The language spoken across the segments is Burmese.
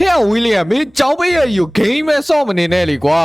ဟဲ့အောင်ဝီလီယံမင်းကြောင်းပေးရယူဂိမ်းမဲဆော့မနေနဲ့လေကွာ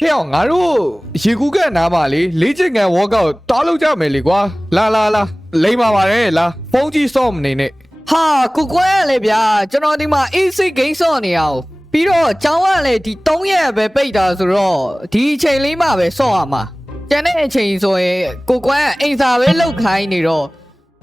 ဟဲ့အောင်ငါတို့ရေကူးကနားမှာလေလေ့ကျင့်ခန်းဝေါကောက်တောင်းလုပ်ကြမယ်လေကွာလာလာလာလိမ့်ပါပါတယ်လာဖုန်းကြီးဆော့မနေနဲ့ဟာကိုကွဲရလေဗျာကျွန်တော်ဒီမှာ AC game ဆော့နေအောင်ပြီးတော့ကျောင်းကလည်းဒီ3ရက်ပဲပိတ်တာဆိုတော့ဒီအချိန်လေးမှပဲဆော့ရမှာကျန်တဲ့အချိန်ဆိုရင်ကိုကွဲကအိမ်စာပဲလောက်ခိုင်းနေတော့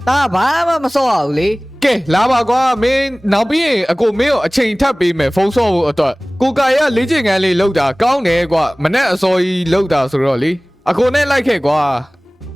ဒါကဘာမှမဆော့ရဘူးလေကဲလာပါကွာမင်းနောက်ပြီးရင်အကိုမင်းကိုအချိန်ထပ်ပေးမယ်ဖုန်းဆော့ဖို့အတွက်ကိုကာရလေ့ကျင့်ခန်းလေးလောက်တာကောင်းတယ်ကွာမနဲ့အစောကြီးလောက်တာဆိုတော့လေအကိုနဲ့လိုက်ခဲ့ကွာ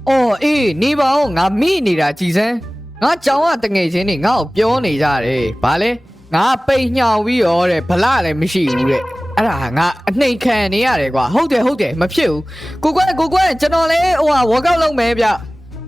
အော်အေးနေပါဦးငါမိနေတာကြည်စမ်းငါကျောင်းကတငယ်ချင်းတွေငါ့ကိုပြောနေကြတယ်ဘာလဲငါပိတ်ညှောင်ပြီးရောတဲ့ဗလလည်းမရှိဘူးတဲ့အဲ့ဒါငါအနှိမ်ခံနေရတယ်ကွာဟုတ်တယ်ဟုတ်တယ်မဖြစ်ဘူးကိုကွဲကိုကွဲကျွန်တော်လည်းဟိုဟာဝေါကောက်လုပ်မယ်ဗျ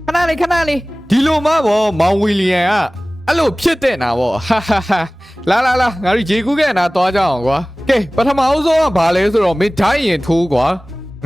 ခဏလေးခဏလေး ဒီလိုမှဗောမောင်ဝီလီယံကအဲ့လိုဖြစ်တဲ့နာဗောဟာဟာဟာလာလာလာငါတို့ဂျေကူးကနာသွားကြအောင်ကွာကဲပထမအဆုံးကဘာလဲဆိုတော့မင်းဓာတ်ရင်ထိုးကွာ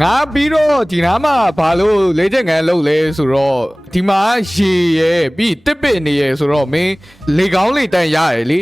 ငါပြီးတော့ဒီနားမှာဘာလို့လေ့ကျင့်ခန်းလုပ်လဲဆိုတော့ဒီမှာရေရဲ့ပြီးတစ်ပစ်နေရဲ့ဆိုတော့မင်းလေကောင်းလေတန်ရတယ်လေ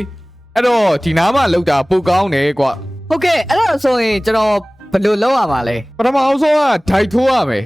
အဲ့တော့ဒီနားမှာလောက်တာပိုကောင်းတယ်ကွာဟုတ်ကဲ့အဲ့ဒါဆိုရင်ကျွန်တော်ဘယ်လိုလုပ်ရမှာလဲပထမအဆုံးကဓာတ်ထိုးရမယ်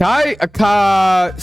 ဓာတ်အခါ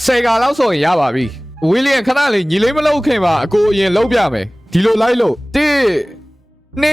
10ကလောက်ဆိုရင်ရပါပြီဝီလီယံခဏလေးညီလေးမလုပ်ခင်ပါအကိုအရင်လုပ်ပြမယ်ဒီလိုလိုက်လို့1 2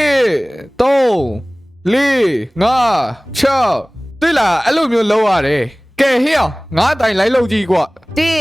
3 4 5 6တွေ့လားအဲ့လိုမျိုးလုပ်ရတယ်ကဲဟေ့အောင်ငါအတိုင်လိုက်လုပ်ကြည့်ကွာတိ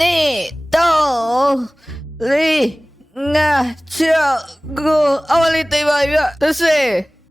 နေတော့လေးငါချေကိုအဝလေးတေးပါဗျတစ်စေ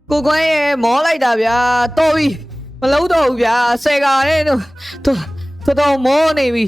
ကိုကွန်းရဲ့မောလိုက်တာဗျာတော်ပြီမ လုံးတော့ဘူးဗျာဆယ်ကာနဲ့တော့တော်တော်မောနေပြီ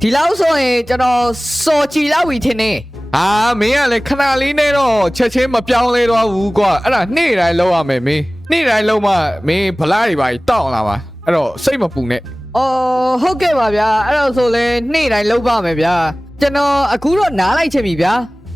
ဒီလောက်ဆိုရင်ကျွန်တော်စော်ချီလောက်ပြီထင်နေအာမင်းကလည်းခဏလေးနဲ့တော့ချက်ချင်းမပြောင်းလဲတော့ဘူးကွာအဲ့ဒါနေ့တိုင်းလုပ်ရမယ်မင်းနေ့တိုင်းလုပ်မှမင်းဗလားတွေပါတောက်လာပါအဲ့တော့စိတ်မပူနဲ့အော်ဟုတ်ကဲ့ပါဗျာအဲ့တော့ဆိုလဲနေ့တိုင်းလုပ်ပါမယ်ဗျာကျွန်တော်အခုတော့နားလိုက်ချင်ပြီဗျာ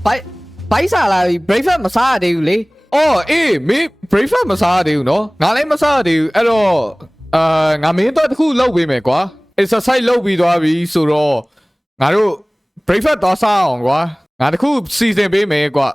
ဘိုက်ဘိုက်စားလာပြီ breakfast မစားရသေးဘူးလေ အော်အေးမင်း breakfast မစားရသေးဘူးနော်ငါလည်းမစားရသေးဘူးအဲ့တော့အာငါမင်းတော့တစ်ခုလုပ်ပေးမယ်ကွာ exercise လုပ်ပြီးသွားပြီဆိုတော့ငါတို့ breakfast တော့စားအောင်ကွာငါတစ်ခုစီစဉ်ပေးမယ်ကွာ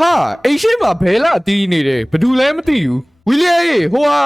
ဟာအိမ်ရှိမှာဘဲလာတီးနေတယ်ဘယ်သူလဲမသိဘူးဝီလီယံရေဟိုဟာ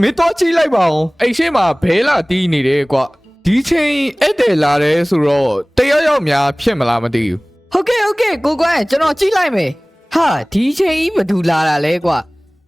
မင်းတော့ကြည့်လိုက်ပါအောင်အိမ်ရှိမှာဘဲလာတီးနေတယ်ကွာဒီချိန်ဧည့်သည်လာတယ်ဆိုတော့တယောက်ယောက်များဖြစ်မလားမသိဘူး ဟုတ်ကဲ့ဟုတ်ကဲ့ကိုကွန်းကျွန်တော်ကြည့်လိုက်မယ်ဟာဒီချိန်ကြီးဘယ်သူလာတာလဲကွာ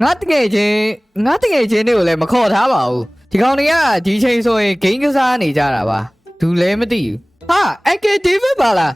ငါတကယ်ချင်းငါတကယ်ချင်းတွေကိုလည်းမခေါ်ထားပါဘူးဒီကောင်တွေကဒီချိန်ဆိုရင်ဂိမ်းကစားနေကြတာပါသူလည်းမသိဘူးဟာအကယ်ဒေးဗစ်ပါလား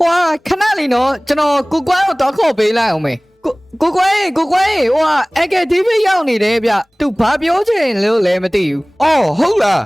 ဟွာခဏလေးနော်ကျွန်တော်ကိုကွန်းကိုတော့ခေါ်ပေးလိုက်အောင်မေကိုကိုကွန်းရေကိုကွန်းရေဟွာအကယ်ဒေးဗစ်ရောက်နေတယ်ဗျသူဘာပြောချင်လို့လည်းမသိဘူးအော်ဟုတ်လား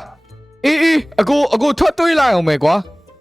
အေးအေးအကိုအကိုထွက်တွေးလိုက်အောင်မယ်ကွာ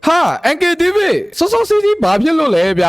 ဟာအန်ကယ်ဒီဗစ်စောစောစီးစီးဘာဖြစ်လို့လဲဗျ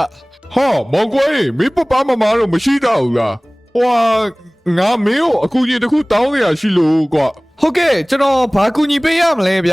ဟာမောင်ကွယ်မင်းပပမမတော့မရှိတော့ဘူးလားဟွာငါမင်းကိုအခုကြီးတစ်ခုတောင်းရရှိလို့ကွာဟုတ်ကဲ့ကျွန်တော်ဘာကူညီပေးရမလဲဗျ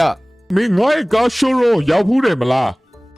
မင်းငါ့ရဲ့ကားရှိုးရောရောက်ဘူးတယ်မလား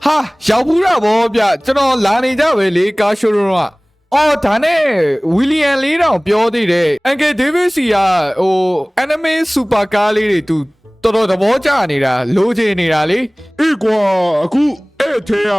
ဟာရောက်ဘူးတာဗောဗျကျွန်တော်လာနေကြပဲလေကားရှိုးရုံးကအော်ဒါနဲ့ဝီလီယံလေးတောင်ပြောသေးတယ်အန်ကယ်ဒေးဗစ်စီကဟိုအန်နီမေစူပါကားလေးတွေသူ တော်တော်သဘောကျနေတာလိုချင်နေတာလေအေးကွာအခုအဲ့ထဲက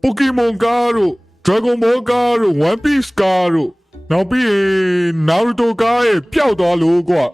ပိုကီမွန်ကားတို့ Dragon Ball ကားတို့ One Piece ကားတို့နောက်ပြီးရင် Naruto ကားရဲ့ပျောက်သွားလို့ကွာ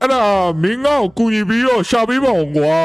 အဲ့ဒါမင်းငါ့ကိုကူညီပြီးတော့ရှာပေးပါအောင်ကွာ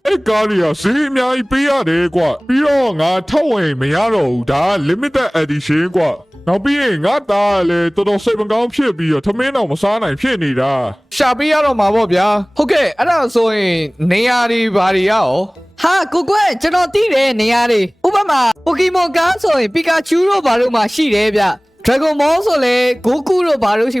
အဲ့ကားတွေကဈေးအများကြီးပေးရတယ်ကွာပြီးတော့ငါထောက်ဝင်မရတော့ဘူးဒါက limited edition ကွာ နောက်ပြီးရင်ငါသားကလည်းတော်တော်စိတ်မကောင်းဖြစ်ပြီးတော့ထမင်းတော့မစားနိုင်ဖြစ်နေတာရှာပေးရတော့မှာဗောဗျာဟုတ်ကဲ့အဲ့ဒါဆိုရင်နေရာတွေဘာတွေရအောင်ဟာကိုကွယ်ကျွန်တော်သိတယ်နေရာတွေဥပမာပိုကီမွန်ကားဆိုရင်ပီကာချူတို့ဘာလို့မှရှိတယ်ဗျ Dragon Ball ဆိုလဲဂိုကူတို့ဘာလို့ရှိ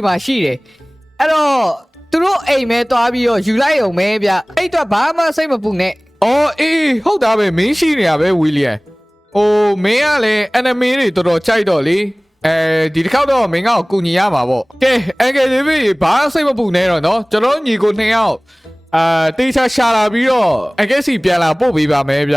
မှရှိတယ်အဲ့တော့သူတို့အိမ်မဲသွားပြီးတော့ယူလိုက်အောင်မဲဗျအဲ့တော့ဘာမှစိတ်မပူနဲ့အော်အေးဟုတ်တာပဲမင်းရှိနေရပဲဝီလီယံဟိုမင်းကလည်းအန်နီမေတွေတော်တော်ကြိုက်တော့လေ အဲဒီတစ်ခေါက်တော့မင်းကကူညီရမှာပေါ့ကဲအန်ကယ်ဒေးဗစ်ဘာစိတ်မပူနဲ့တော့နော်ကျွန်တော်ညီကိုနှစ်ယောက်အာတေချာရှာလာပြီးတော့အန်ကယ်စီပြန်လာပို့ပေးပါမယ်ဗျ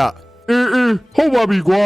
အေးအေးဟုတ်ပါပြီကွာ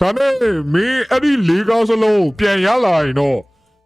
ဒါနဲ့မင်းအဲ့ဒီလေးကားစလုံးကိုပြန်ရလာရင်တော့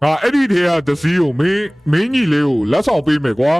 ငါအဲ့ဒီထဲကဒစီကိုမင်းမင်းကြီးလေးကိုလက်ဆောင်ပေးမယ်ကွာ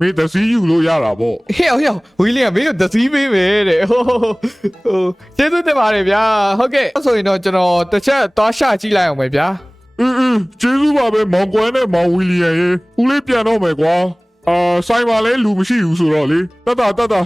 မင်းတစည်းယူလို့ရတာပေါ့ဟေ့ဟေ့ဝီလီယံမင်းကိုသတိပေးမယ်တဲ့ဟိုဟိုဟိုကျေးဇူးတင်ပါတယ်ဗျာဟုတ်ကဲ့အဲ့ဆိုရင်တော့ကျွန်တော်တစ်ချက်သွားရှာကြည့်လိုက်အောင်ပဲဗျာအင်းအင်းကျေးဇူးပါပဲမောင်ကွမ်းနဲ့မောင်ဝီလီယံရေဦးလေးပြန်တော့မယ်ကွာအာဆိုင်မှာလဲလူမရှိဘူးဆိုတော့လေတတ်တာတတ်တာ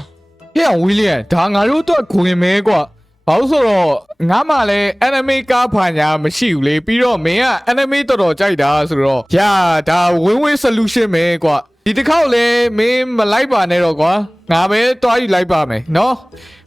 ဟေ့ဝီလီယံဒါငါတို့အတွက်ခွင်မဲကွာဘာလို့ဆိုတော့ငါမှလည်း anime ကားဖာညာမရှိဘူးလေပြီးတော့မင်းက anime တော်တော်ကြိုက်တာဆိုတော့ညာဒါ win win solution ပဲကွာ ဒီတစ်ခေါက်လည်းမင်းမလိုက်ပါနဲ့တော့ကွာငါပဲတွားယူလိုက်ပါမယ်နော်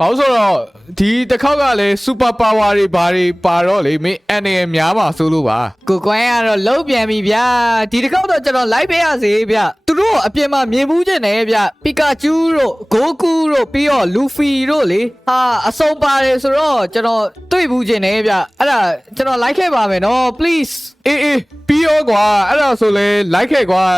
ဘာလို့ဆိုတော့ဒီတစ်ခေါက်ကလည်း super power တွေဘာတွေပါတော့လေမင်းအနေနဲ့များပါဆိုလို့ပါကိုကွမ်းကတော့လုံးပြန်ပြီဗျာဒီတစ်ခေါက်တော့ကျွန်တော်လိုက်ပေးရစေဗျသူတို့အပြင်မှာမြင်ဘူးကျင်တယ်ဗျပီကာချူတို့ဂိုကူတို့ပြီးတော့လူဖီတို့လေဟာအစုံပါတယ်ဆိုတော့ကျွန်တော်တွေ့ဘူးကျင်တယ်ဗျအဲ့ဒါကျွန်တော်လိုက်ခဲ့ပါမယ်နော် please အေးအေးပြီးရောကွာအဲ့ဒါဆိုလေလိုက်ခဲ့ကွာ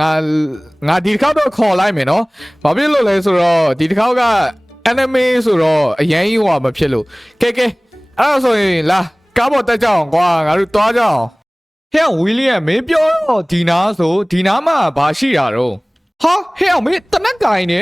ငါငါဒီတစ်ခေါက်တော့ခေါ်လိုက်မယ်နော်ဘာဖြစ်လို့လဲဆိုတော့ဒီတစ်ခေါက်က anime ဆိုတော့အရင်ကြီးဟိုမဖြစ်လို့ကဲကဲအဲ့ဒါဆိုရင်လာကားပေါ်တက်ကြအောင်ကွာငါတို့တွားကြအောင်ဟဲ့ဝီလီယံမင်းပြောတော့ဒီနာဆိုဒီနာမှာဘာရှိတာတော့ဟာဟဲ့အောင်မင်းတနက်ကင်နေ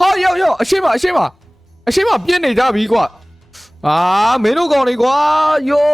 ဟာရောက်ရောက်အရှိမအရှိမအရှိမပြင်းနေကြပြီကွာအာမင်းတို့ကောင်တွေကွာယော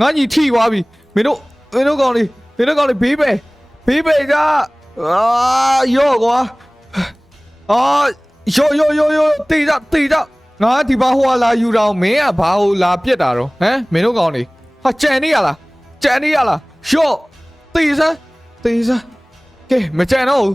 ငါညီထိသွားပြီမင်းတို့မင်းတို့ကောင်လေးမင်းတို့ကောင်လေးဘေးပဲဘေးပဲကအာယောကွာ အာယောယောယောယောတေးကြတေးကြငါဒီဘာဟိုလာယူတော့မင်းကဘာဟိုလာပြက်တာတော့ဟမ်မင်းတို့ကောင်လေးဟာကြံနေရလားကြံနေရလားယောတေးစမ်းတေးစမ်းကဲမကြံတော့ဘူး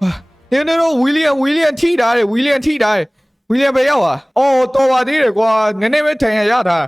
ဟာနေနေတော့ဝီလီယံဝီလီယံထိတာတယ်ဝီလီယံထိတာတယ်ဝီလီယံပဲရောက်သွားအော်တော်ပါသေးတယ်ကွာနည်းနည်းပဲထိုင်ရရတာ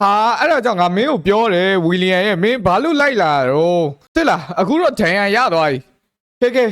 ဟာအဲ့ဒါကြောင့်ငါမင်းကိုပြောတယ်ဝီလီယံရဲ့မင်းဘာလို့လိုက်လာတော့သိလားအခုတော့ဒဏ်ရာရသွားပြီကဲကဲ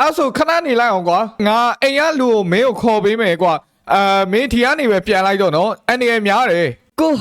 အဲ့ဆိုခဏနေလိုက်အောင်ကွာငါအိမ်ကလူကိုမင်းကိုခေါ်ပေးမယ်ကွာအာမင်းဒီကနေပဲပြန်လိုက်တော့နော်အနေရများတယ်ကို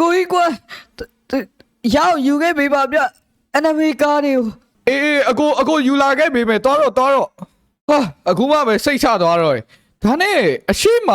ကိုကြီးကွမ်းတတရောက်ယူခဲ့ပေးပါဗျအနမေကားတွေကိုအေးအေးအကိုအကိုယူလာခဲ့ပေးမယ်သွားတော့သွားတော့ဟာအခုမှပဲစိတ်ချသွားတော့ဒါနဲ့အရှိမ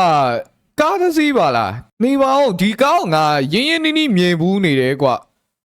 ကားတစ်စီးပါလားနေပါအောင်ဒီကားကိုငါရင်းရင်းနှီးနှီးမြင်ဘူးနေတယ်ကွာ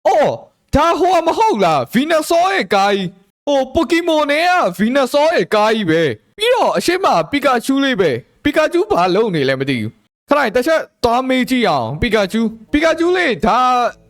အော်ဒါဟိုမဟုတ်လားဗီနဆောရဲ့ကားကြီး ဟိုပိုကီမွန်နဲ့ကဗီနဆောရဲ့ကားကြီးပဲပြီးတော့အရှိမပီကာချူလေးပဲပီကာချူဘာလုပ်နေလဲမသိဘူးခဏတစ်ချက်သွားမေးကြည့်အောင်ပီကာချူပီကာချူလေးဒါ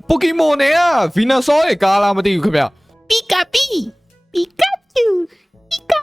ပိုကီမွန်နဲ့ကဗီနဆောရဲ့ကားလားမသိဘူးခင်ဗျ Pika Pi! Pikachu! Pika!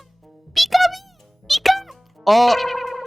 Pika Pi! Pika! အော်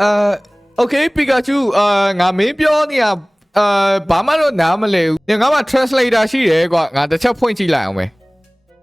အဲโอเคပီကာချူအာငါမင်းပြောနေရအာဘာမှတော့နားမလဲဘူးငါမှ translator ရှိတယ်ကွာငါတစ်ချက်ဖွင့်ကြည့်လိုက်အောင်ပဲ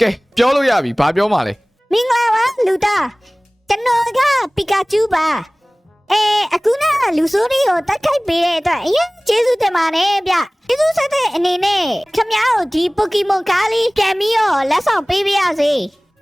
ကဲပြောလို့ရပြီဘာပြောမှလဲမင်္ဂလာပါလူသားကျွန်တော်ကပီကာကျူးပါအဲအခုနကလူဆိုးတွေကိုတိုက်ခိုက်ပေးတဲ့အတွက်အရင်ကျေးဇူးတင်ပါတယ်ဗျကျေးဇူးဆက်တဲ့အနေနဲ့ခမ ्या တို့ဒီပိုကီမွန်ကားလေးပြန်ပြီးတော့လက်ဆောင်ပေးပါရစေ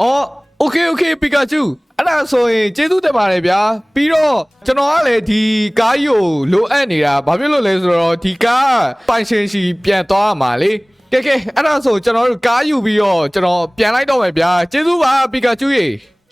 အော် okay okay ပီကာကျူးအဲ့ဒါဆိုရင်ကျေးဇူးတင်ပါတယ်ဗျာပြီးတော့ကျွန်တော်ကလည်းဒီကားကြီးကိုလိုအပ်နေတာဘာဖြစ်လို့လဲဆိုတော့ဒီကားပိုင်ရှင်စီပြန်သွားမှာလေ ကဲကဲအဲ့ဒါဆိုကျွန်တော်တို့ကားယူပြီးတော့ကျွန်တော်ပြန်လိုက်တော့မယ်ဗျာကျေးဇူးပါပီကာကျူးရေ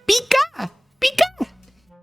ပီကာပီကာ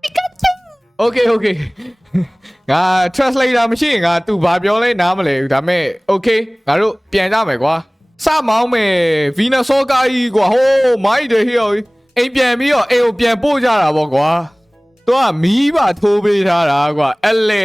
ပီကာကျူး Okay okay ငါ translator မရှိရင်ငါသူဘာပြောလဲနားမလဲဘူးဒါပေမဲ့ okay ငါတို့ပြန်ကြမယ်ကွာစမောင်းမယ် Venusaur ကားကြီးကွာဟိုးမိုက်တယ်ဟီယိုအိမ်ပြန်ပြီးတော့အိမ်ကိုပြန်ပို့ကြတာပေါ့ကွာသူကမီးပါထိုးပေးထားတာကွာအလဲ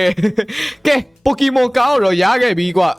ကဲ Pokemon ကားတော့ရခဲ့ပြီကွာ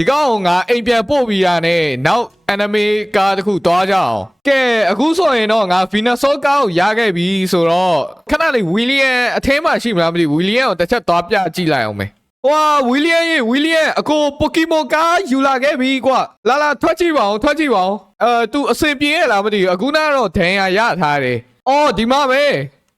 ဒီကောင်ကငါအိမ်ပြန်ပို့ပြီးရနဲ့နောက် anime ကားတစ်ခုတွားကြအောင်ကဲအခုဆိုရင်တော့ငါ Venusaur ကားကိုရခဲ့ပြီဆိုတော့ခဏလေး William အထဲမှာရှိမလားမသိဘူး William ကိုတစ်ချက်သွားပြကြည့်လိုက်အောင်မယ်ဝါ William ရေ William အကို Pokemon ကားယူလာခဲ့ပြီကွာလာလာထွက်ကြည့်ပါအောင်ထွက်ကြည့်ပါအောင်အဲ तू အစင်ပြေရလားမသိဘူးအခုနကတော့ဒဏ်ရာရထားတယ်အော်ဒီမှာပဲ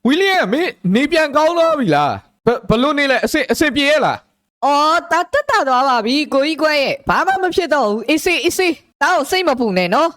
William မင်းနေပြန်ကောင်းတော့ပြီလားဘဘလို့နေလဲအစင်အစင်ပြေရလား အော်တတ်တတ်သွားပါပြီကိုကြီးကွမ်းရဲ့ဘာမှမဖြစ်တော့ဘူးအေးစေးအေးစေးတောင်းစိတ်မပူနဲ့နော်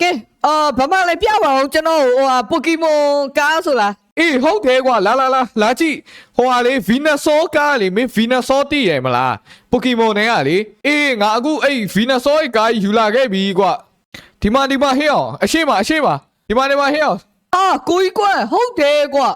ကဲအော်ဘာမှလည်းပြပါအောင်ကျွန်တော်ဟိုဟာပိုကီမွန်ကားဆိုလားအေးဟုတ်တယ်ကွာလာလာလာလာကြည့်ဟိုဟာလေ Venusaur ကားလေမင်း Venusaur တည်ရမလား Pokemon တွေကလေအေးငါအခုအဲ့ Venusaur ရဲ့ကားကြီးယူလာခဲ့ပြီကွာဒီမှာဒီမှာဟေ့အောင်အရှိမအရှိမဒီမှာဒီမှာဟေ့အောင်အာကိုကြီးကွမ်းဟုတ်တယ်ကွာ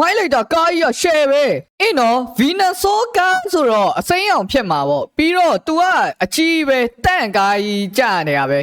မိုင်းလိုက်တာကားကြီးကရှယ်ပဲအင်းနော်ဗီနဆောကားဆိုတော့အစိမ်းအောင်ဖြစ်မှာပေါ့ပြီးတော့ तू ကအကြီးပဲတန့်ကားကြီးကြာနေရပဲ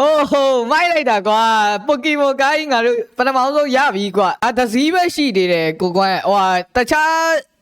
အိုးဟိုမိုက်လိုက်တာကွာပိုကီမွန်ကိုင်းငါတို့ပထမဆုံးရပြီကွာအတစည်းပဲရှိသေးတယ်ကိုကွန်းဟိုဟာတခြား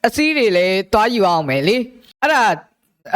အစည်းတွေလည်းတွားယူအောင်မယ်လေအဲ့ဒါ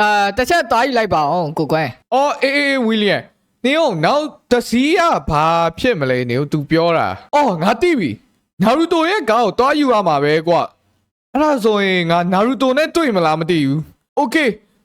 အာတစ်ချက်တွားယူလိုက်ပါအောင်ကိုကွန်းအော်အေးအေးဝီလီယံနေအောင်နောက်တစီးကဘာဖြစ်မလဲနေအောင် तू ပြောတာအော်ငါသိပြီ နာရူတိုရဲ့ကောက်တွားယူရမှာပဲကွာအဲ့ဒါဆိုရင်ငါနာရူတိုနဲ့တွေ့မလားမသိဘူးโอเค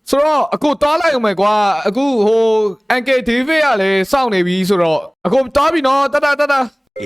ဆိုတော့အခုတွားလိုက်အောင်မယ်ကွာအခုဟိုအန်ကယ်ဒေးဗစ်ကလည်းစောင့်နေပြီဆိုတော့အခုတွားပြီနော်တတတတ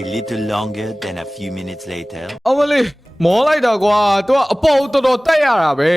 A little longer than a few minutes later. အမလေးမောလိုက်တော့ကွာ तू ကအပေါ်တော်တော်တက်ရတာပဲ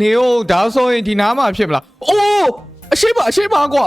နေအောင်ဒါဆိုရင်ဒီနားမှာဖြစ်မလားအိုးအရှိမအရှိမကွာ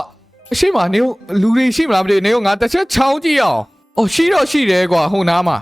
အရှိမနေအောင်လူတွေရှိမလားမသိဘူးနေအောင်ငါတစ်ချက်ချောင်းကြည့်အောင်အော်ရှိတော့ရှိတယ်ကွာဟိုနားမှာ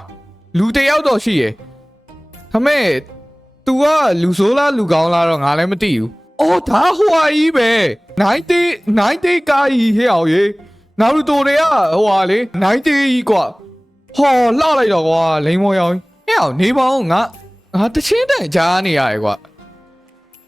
လူတစ်ယောက်တော့ရှိရယ်ဒါမဲ့ तू ကလူဆိုးလားလူကောင်းလားတော့ငါလည်းမသိဘူးအော်ဒါဟိုဟာကြီးပဲ90 90ကာကြီးဟဲ့အောင်ရေနာရူတိုတွေကဟိုဟာလေ90ကြီးကွာဟောလှလိုက်တော့ကွာလိန်မော်ရောင်ဟဲ့အောင်နေပါအောင်ငါငါတချင်းတန်ကြားနေရတယ်ကွာ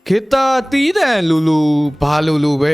ခေတ္တာတီးတန်လူလူဘာလူလူပဲ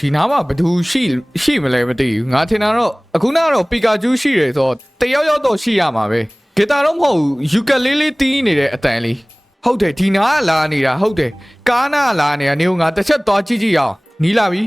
ဒီနားမှာဘယ်သူရှိရှိမလဲမသိဘူးငါထင်တာတော့အခုနကတော့ပီကာဂျူးရှိတယ်ဆိုတော့တယောက်ယောက်တော့ရှိရမှာပဲဂီတာတော့မဟုတ်ဘူးယူကလေးလေးတီးနေတဲ့အတန်လေးဟုတ်တယ်ဒီနားကလာနေတာဟုတ်တယ်ကားနာကလာနေတာနေကငါတစ်ချက်သွားကြည့်ကြည့်အောင်နီးလာပြီ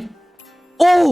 အိုး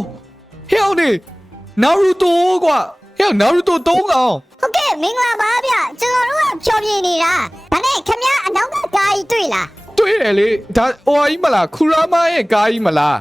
ဟဲ့အောင်နေနာရူတိုကွာဟဲ့နာရူတိုတုံးကောင်ဟုတ်ကဲ့မင်္ဂလာပါဗျကျွန်တော်တို့ကဖြောပြနေတာဒါနဲ့ခင်ဗျားအနောက်ကကားကြီးတွေ့လားတွေ့တယ်လေဒါဟိုအကြီးမလားခူရာမာရဲ့ကားကြီးမလား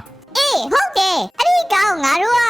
အေးဟုတ်ကဲ့အဲ့ဒီကောင်ငါတို့က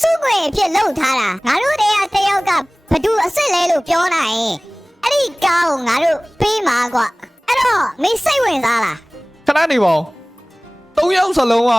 စုခွေအဖြစ်လှုပ်ထားတာငါတို့တည်းကတယောက်ကဘသူအစ်စ်လဲလို့ပြောနိုင်ရင်အဲ့ဒီကောင်ကိုငါတို့ပေးမှာကွာအဲ့တော့မင်းစိတ်ဝင်စားလားခဏနေပါဦးသုံးယောက်စလုံးက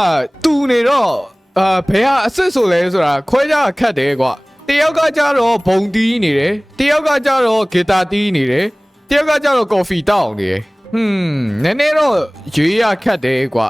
တူနေတော့အာဘယ်ဟာအစ်စ်ဆိုလဲဆိုတာခွဲခြားခတ်တယ်ကွာတယောက်ကကြတော့ဘုံတီးနေတယ်တယောက်ကကြတော့ဂီတာတီးနေတယ်တယောက်ကကြတော့ကော်ဖီတောက်နေတယ်ဟွန်းနည်းနည်းတော့ရွေးရခတ်တယ်ကွာ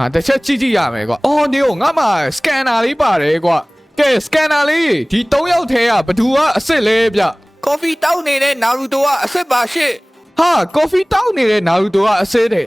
အာတစ်ချက်ကြည့်ကြည့်ရမယ်ကွာအော်နေကိုငါမှစကန်နာလေးပါတယ်ကွာကဲစကန်နာလေးဒီ၃ယောက်ထဲကဘယ်သူကအစ်စ်လဲဗျကော်ဖီတောက်နေတဲ့နာရူတိုကအစ်စ်ပါရှစ်ဟာကော်ဖီတောက်နေတဲ့နာရူတိုကအစဲတဲ့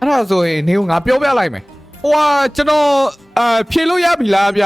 အဲ့ဒါဆိုရင်နေကိုငါပြောပြလိုက်မယ်ဟိုဟာကျွန်တော်အာဖြေလို့ရပြီလားဗျ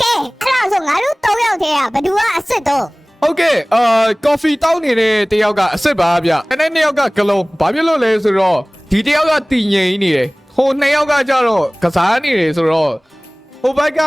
ကဲအဲ့ဒါဆိုငါတို့၃ယောက်တည်းကဘသူကအစ်စ်တော့ဟုတ်ကဲ့အာကော်ဖီတောက်နေတဲ့တယောက်ကအစ်စ်ပါဗျအဲ့ဒီနှစ်ယောက်ကဂလုံးဘာဖြစ်လို့လဲဆိုတော့ဒီတယောက်ကတည်ငြိမ်နေတယ် ဟိုနှစ်ယောက်ကကြတော့ကစားနေတယ်ဆိုတော့ဟိုဘက်က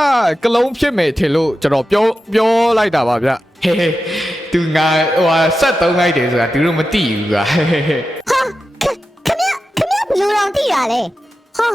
ဂလုံးဖြစ်မယ်ထင်လို့ကျွန်တော်ပြောပြောလိုက်တာပါဗျဟေးဟေးသူငါဟိုဟာဆက်သုံးလိုက်တယ်ဆိုတာသူတို့မသိဘူးကွာဟေးဟေးဟေးဟာခခင်ဗျခင်ဗျဘလူတော်တိရလဲဟာ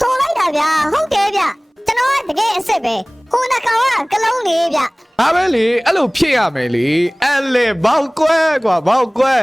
ဟိုလိုက်တာဗျာဟုတ်တယ်ဗျကျွန်တော်ကတကယ်အစ်စ်ပဲဟိုနှကောင်ကကလုံးလေးဗျဒါပဲလေအဲ့လိုဖြစ်ရမယ်လေအဲ့လေဘောက်ကွဲကွာဘောက်ကွဲ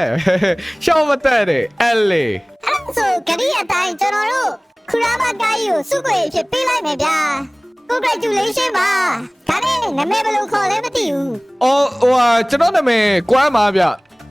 ရှောင်းမတက်တဲ့အဲ့လေအဲ့ဒါဆိုဂရီအတိုင်းကျွန်တော်တို့ ခူရာမကိုင်းကိုစုခွေဖြစ်ပေးလိုက်မယ်ဗျာ congratulation ပါဒါနဲ့နာမည်ဘယ်လိုခေါ်လဲမသိဘူးအော်ဟိုဟာကျွန်တော်နာမည်ကွမ်းပါဗျ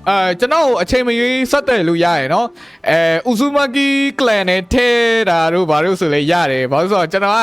အဲကျွန်တော်အချိန်မရွေးဆက်တယ်လို့ရရယ်နော်အဲဥဇူမာကီကလန်နဲ့ထဲတာတို့ဘာလို့ဆိုလဲရတယ်ဘာလို့ဆိုတော့ကျွန်တော်က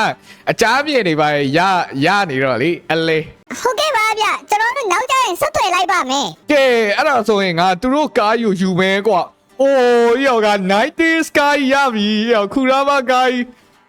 အကြားပြေနေပါရရနေတော့လေအဲ့လေဟုတ်ကဲ့ပါဗျကျွန်တော်တို့နောက်ကျရင်ဆက်သွယ်လိုက်ပါမယ်ကဲအဲ့ဒါဆိုရင်ငါသူတို့ကားယူယူမယ်ကွာ အိုးယောက 90s ကားရပြီယောခူရာမကား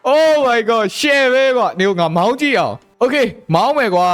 Oh my god share ပဲကွာနေကငါမောင်းကြည့်အောင် Okay မောင်းမယ်ကွာ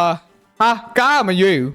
ဟာကားကမရွေးဘူး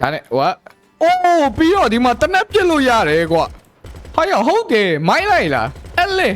ဒါနဲ့ what အိုးပြီးတော့ဒီမှာတနက်ပြစ်လို့ရတယ်ကွာဟာယောဟုတ်တယ်မိုင်းလိုက်လားအဲ့လေ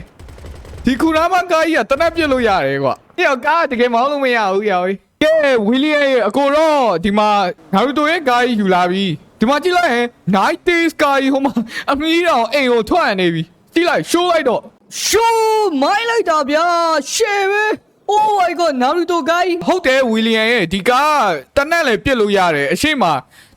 ဒီခူရာမကားကြီးကတနက်ပြစ်လို့ရတယ်ကွာယောကားကတကယ်မောင်းလို့မရဘူးယောကဲဝီလီယံရဲ့အကိုတော့ဒီမှာနာရူတိုရဲ့ကားကြီးယူလာပြီ ဒီမှာကြည့်လိုက်ဟဲ့ 90s ကားကြီးဟိုမှာအမီးတော်အိမ်ကိုထွက်နေပြီကြည့်လိုက် show လိုက်တော့ရှိုးမိုင်းလိုက်တာဗျာရှယ်ပဲ Oh my god နာရူတိုကိုင်းဟုတ်တယ်ဝီလီယံရဲ့ဒီကားတနက်လည်းပြစ်လို့ရတယ်အရှိမ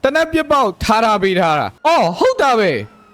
တနက်ပြစ်ပေါက်ထားထားပေးထားတာအော်ဟုတ်တာပဲ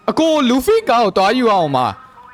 အကိုလူဖီကားကိုတွားယူအောင်ပါ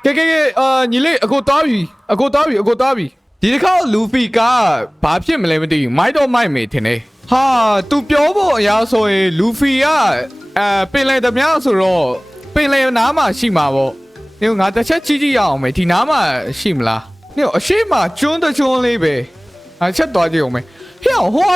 ကဲကဲကဲအာညီလေးအကိုတွားပြီအကိုတွားပြီအကိုတွားပြီဒီတစ်ခါလူဖီကားဘာဖြစ်မလဲမသိဘူးမိုက်တော့မိုက်မေထင်တယ် ဟာ तू ပြောဖို့အရာဆိုရင်လူဖီကအဲပင်လေသမားဆိုတော့ပင်လေနားမှာရှိမှာပေါ့နေငါတစ်ချက်ကြီးကြီးရအောင်မယ်ဒီနားမှာရှိမလားနေအရှိမကျွန်းတကျွန်းလေးပဲအချက်သွားကြည့်အောင်မေဟဲ့ဟို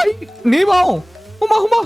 နေပါဦးဟိုမဟိုမ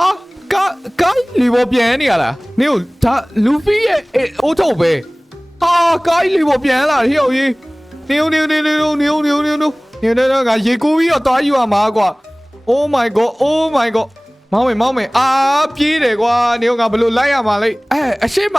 အာကာကာလီဘောပြန်နေရလားနေကိုဒါလူဖီရဲ့အိုးထုတ်ပဲဟာကာလီဘောပြန်လာဟဲ့ဟိုကြီးနေနေနေနေနေနေနေနေနေနေနေငါရေကူးပြီးတော့သွားယူရမှာကွာ Oh my god Oh my god မောင်းမေမောင်းမေအာပြေးတယ်ကွာနေကငါဘယ်လိုလိုက်ရမှာလဲအဲအရှိမ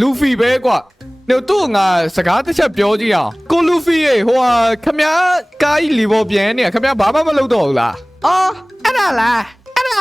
လူဖီပဲကွာနေတို့ငါစကားတစ်ချက်ပြောကြည့်အောင်ကိုလူဖီရေဟိုဟာခမ ्या ကားကြီးလီဘောပြန်နေခမ ्या ဘာမှမလုပ်တော့ဘူးလား အော်အဲ့ဒါလားအဲ့ဒါ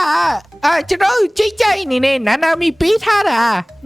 အာကျွန်တော်ကြိတ်ကြိုက်အနေနဲ့နာနာမီပေးထားတာ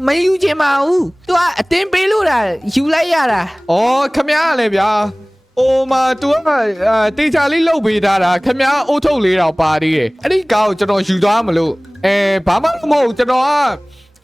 မယူချင်ပါဘူးသူကအတင်းပေးလို့တာယူလိုက်ရတာ ။အော်ခမ ्या လည်းဗျာ။ အိုမာသူကအာတေချာလေးလှုပ်ပေးထားတာခမည်းအိုးထုတ်လေးတော့ပါသေးတယ်အဲ့ဒီကားကိုကျွန်တော်ယူသွားမလို့အဲဘာမှမဟုတ်ကျွန်တော်က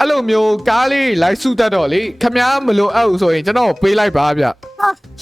အဲ့လိုမျိုးကားလေးလိုက်စုတတ်တော့လေခမည်းမလို့အဲ့ဆိုရင်ကျွန်တော်ပေးလိုက်ပါဗျဟာ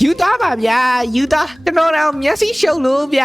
ယူသားပါဗျာယူသားကျွန်တော်တော့မျက်စိရှုပ်လို့ဗျ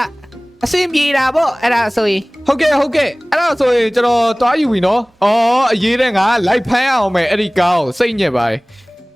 အဆင်ပြေတာပေါ့အဲ့ဒါဆိုရင်ဟုတ်ကဲ့ဟုတ်ကဲ့အဲ့ဒါဆိုရင်ကျွန်တော်သွားယူပြီနော်ဩအရေးတဲ့ငါလိုက်ဖမ်းရအောင်မယ်အဲ့ဒီကားကိုစိတ်ညစ်ပါတယ်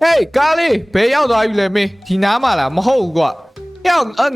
ဟေးကားလေးဘယ်ရောက်သွားပြီလဲမင်းဒီနားမှာလားမဟုတ်ဘူးကွာ ရောက်အမ်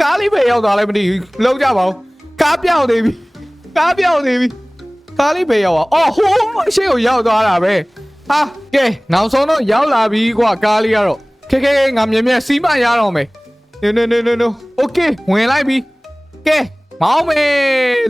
ကားလေးဘယ်ရောက်သွားလဲမသိဘူး။လောက်ကြပါဦး။ကားပြောင်းနေပြီ။ကားပြောင်းနေပြီ။ကားလေးဘယ်ရောက်อ่ะ။အော်ဟိုးအရှိကိုရောက်သွားတာပဲ။ဟာကဲနောက်ဆုံးတော့ရောက်လာပြီကွာကားလေးကတော့ခဲခဲငါမြင်မြင်စီးမရတော့မယ်။ No no no no no. Okay ဝင်လိုက်ပြီ။ကဲမောင်းမေ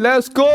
let's go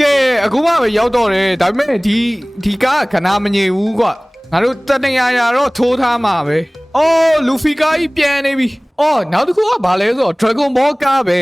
ကဲအခုမှပဲရောက်တော့တယ်ဒါပေမဲ့ဒီဒီကားကခဏမငြိမ်ဘူးကွာငါတို့တတရာရာတော့ထိုးထားမှာပဲအော်လူဖီကားကြီးပြန်နေပြီ အော်နောက်တစ်ခုကဘာလဲဆိုတော့ Dragon Ball ကားပဲ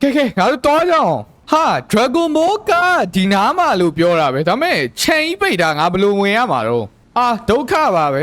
ကဲကဲငါတို့တော့ကြအောင်ဟာ Dragon Ball ကားဒီနားမှာလို့ပြောတာပဲဒါပေမဲ့ချိန်ကြီးပိတ်တာငါဘယ်လိုဝင်ရမှာတော့အာဒုက္ခပါပဲ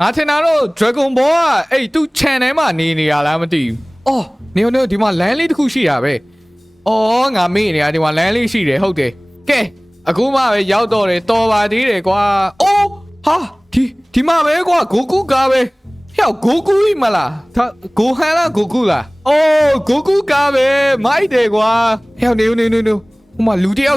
ငါထင်တာတော့ Dragon Ball ကအဲ့သူ့ channel မှာနေနေရလားမသိဘူးအော်နေနေဒီမှာလမ်းလေးတစ်ခုရှိတာပဲ။အော်ငါမေ့နေရဒီမှာလမ်းလေးရှိတယ်ဟုတ်တယ်။ကဲအခုမှပဲရောက်တော့တယ်တော်ပါသေးတယ်ကွာ။အိုးဟာဒီဒီမှာပဲကွာဂိုကူကားပဲ။ ဟဲ့ဂိုကူကြီးမလား။ဒါဂိုဟန်လားဂိုကူလား။အိုးဂိုကူကားပဲမိုက်တယ်ကွာ။ဟဲ့နေနေနေနေဟိုမှာလူတစ်ယော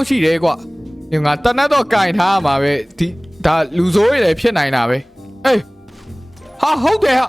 က်ရှိတယ်ကွာ။ဒီငါတနတ်တော့ကင်ထားရမှာပဲဒီဒါလူဆိုးရည်လည်းဖြစ်နိုင်တာပဲ။အေးဟာဟုတ်တယ်ဟာ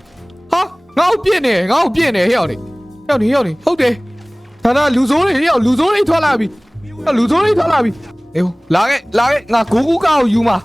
ဟာငါ့ကိုပြစ်နေငါ့ကိုပြစ်နေဟဲ့နေဟဲ့နေဟဲ့နေဟုတ်တယ်ဒါဒါလူစိုးတွေဟေ့လူစိုးတွေထွက်လာပြီဟေ့လူစိုးတွေထွက်လာပြီအေးလာခဲ့လာခဲ့ငါဂူဂူကောက်ယူမှာ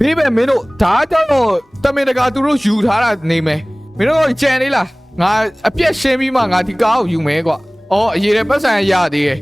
ဘေးပဲမင်းတို့ဒါတော့တမင်တကာသူတို့ယူထားတာနေမယ် မင်းတို့ကြံနေလားငါအပြက်ရှင်းပြီးမှငါဒီကားကိုယူမယ်ကွာအော်အရေးတဲ့ပတ်စံရသေးရဲ့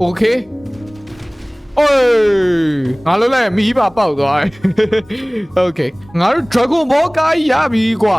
โอเคအိုးငါလည်းလည်းမီးပါပေါက်သွားတယ်โอเคငါတို့ Dragon Ball ကားကြီးရပြီကွာ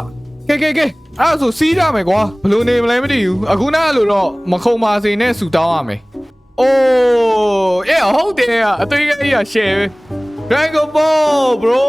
ကဲကဲကဲအဲ့ဒါဆိုစီးရမယ်ကွာဘယ်လိုနေမလဲမသိဘူးအခုနကလို့တော့မခုံပါစေနဲ့ဆူတောင်းရမယ်အိုးအေးဟုတ်တယ်အသေးကြီးရ share ပဲ Dragon Ball bro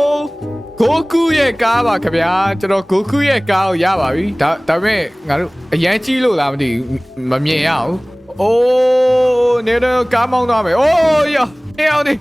ဂိုကူရဲ့ကားပါခင်ဗျာကျွန်တော်ဂိုကူရဲ့ကားကိုရပါပြီဒါဒါပေမဲ့ငါတို့အရန်ကြီးလို့လားမသိဘူးမမြင်ရအောင်အိုးနေတော့ကားမောင်းသွားမယ်အိုးရောအေးအောင်ဒီ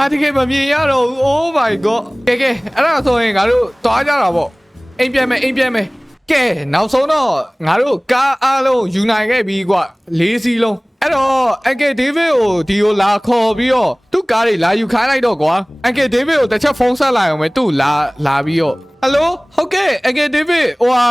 အတကယ်မမြင်ရတော့ဘူး Oh my god ကဲကဲအဲ့ဒါဆိုရင်ငါတို့တွားကြတာပေါ့အိမ်ပြန်မယ်အိမ်ပြန်မယ်ကဲနောက်ဆုံးတော့ငါတို့ကားအားလုံးယူနိုင်ခဲ့ပြီကွလေးစီးလုံး အဲ့တော့အန်ကယ်ဒေးဗစ်ကိုဒီကိုလာခေါ်ပြီးတော့သူ့ကားတွေလာယူခိုင်းလိုက်တော့ကွာအန်ကယ်ဒေးဗစ်ကိုတစ်ချက်ဖုန်းဆက်လိုက်အောင်မယ်သူ့လာလာပြီးတော့ဟယ်လိုဟုတ်ကဲ့အန်ကယ်ဒေးဗစ်ဟိုဟာ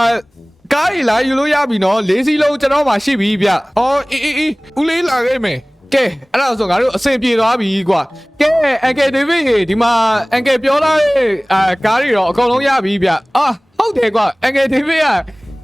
ကားတွေလာယူလို့ရပြီနော်လေးစီးလုံးကျွန်တော်မှရှိပြီဗျအော်အေးအေးအေးဦးလေးလာခဲ့မယ်ကဲအဲ့ဒါဆိုငါတို့အဆင်ပြေသွားပြီကွာကဲအန်ကယ်ဒေးဗစ်ရေဒီမှာအန်ကယ်ပြောလာတဲ့အာကားတွေတော့အကုန်လုံးရပြီဗျအာဟုတ်တယ်ကွာအန်ကယ်ဒေးဗစ်က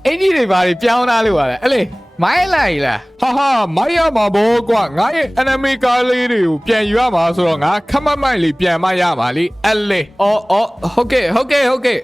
အင်ဂျီတွေဘာတွေပြောင်းလာလို့ရတယ်အဲ့လေ မိုင်းလိုက်လားဟာဟာမိုက်ရမှာဘောကွာငါရဲ့ enemy ကားလေးတွေကိုပြန်ယူရမှာဆိုတော့ငါခမတ်မိုက်လေးပြန်မရမှာလေအဲ့လေအော်အော်ဟုတ်ကဲ့ဟုတ်ကဲ့ဟုတ်ကဲ့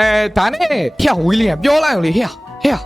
အဲဒါနဲ့ဖျက်ဝီလီယံပြောလိုက်အောင်လေဟဲ့ဟဲ့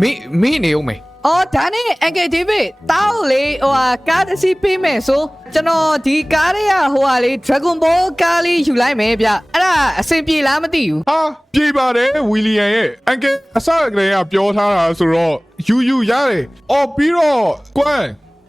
မင်းမင်းနေဦးမေ အော်ဒါနဲ့အန်ကယ်ဒေးဗစ်တောင်းလေဟိုဟာကားတစ်စီးပေးမယ်ဆိုကျွန်တော်ဒီကားတွေကဟိုဟာလေ Dragon Ball ကားလေးယူလိုက်မယ်ဗျအဲ့ဒါအဆင်ပြေလားမသိဘူးဟာပြေးပါတယ်ဝီလီယံရဲ့အန်ကယ်အစကတည်းကပြောထားတာဆိုတော့ယူယူရတယ်အော်ပြီးတော့ကွမ်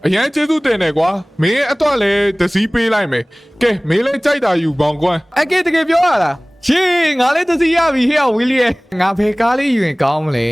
အရန်ကျေးဇူးတင်တယ်ကွာမင်းရဲ့အတွက်လည်းတစည်းပေးလိုက်မယ်ကဲမင်းလည်းကြိုက်တာယူပေါင်ကွမ်အကဲတကယ်ပြောရလားရှေးငါလည်းတစီရပြီဟဲ့ဝီလီယံငါဘယ်ကားလေးယူရင်ကောင်းမလဲ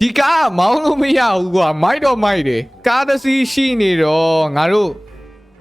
ဒီကားကမောင်းလို့မရဘူးကွာမိုက်တော့မိုက်တယ်ကားတစ်စီးရှိနေတော့ငါတို့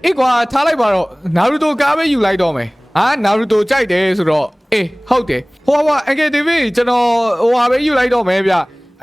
အေးကွာထားလိုက်ပါတော့နာရူတိုကားပဲယူလိုက်တော့မယ်ဟာနာရူတိုကြိုက်တယ်ဆိုတော့အေးဟုတ်တယ်ဟိုဟာအကယ်ဒေးဗစ်ကျွန်တော်ဟိုဟာပဲယူလိုက်တော့မယ်ဗျ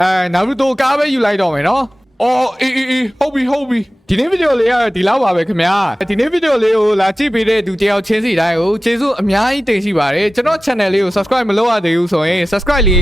အဲနာရူတိုကားပဲယူလိုက်တော့မယ်နော်အော်အေးအေးအေးဟုတ်ပြီဟုတ်ပြီဒီနေ့ဗီဒီယိုလေးကတော့ဒီလောက်ပါပဲခင်ဗျာဒီနေ့ဗီဒီယိုလေးကိုလာကြည့်ပေးတဲ့သူတယောက်ချင်းစီတိုင်းကိုကျေးဇူးအများကြီးတင်ရှိပါတယ်ကျွန်တော် channel လေးကို subscribe မလုပ်ရသေးဘူးဆိုရင် subscribe လေး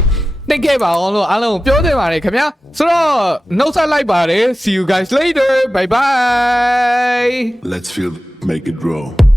တိတ်ခဲ့ပါအောင်လို့အားလုံးကိုပြောချင်ပါတယ်ခင်ဗျာဆိုတော့နှုတ်ဆက်လိုက်ပါတယ် see you guys later bye bye Let's feel make it raw.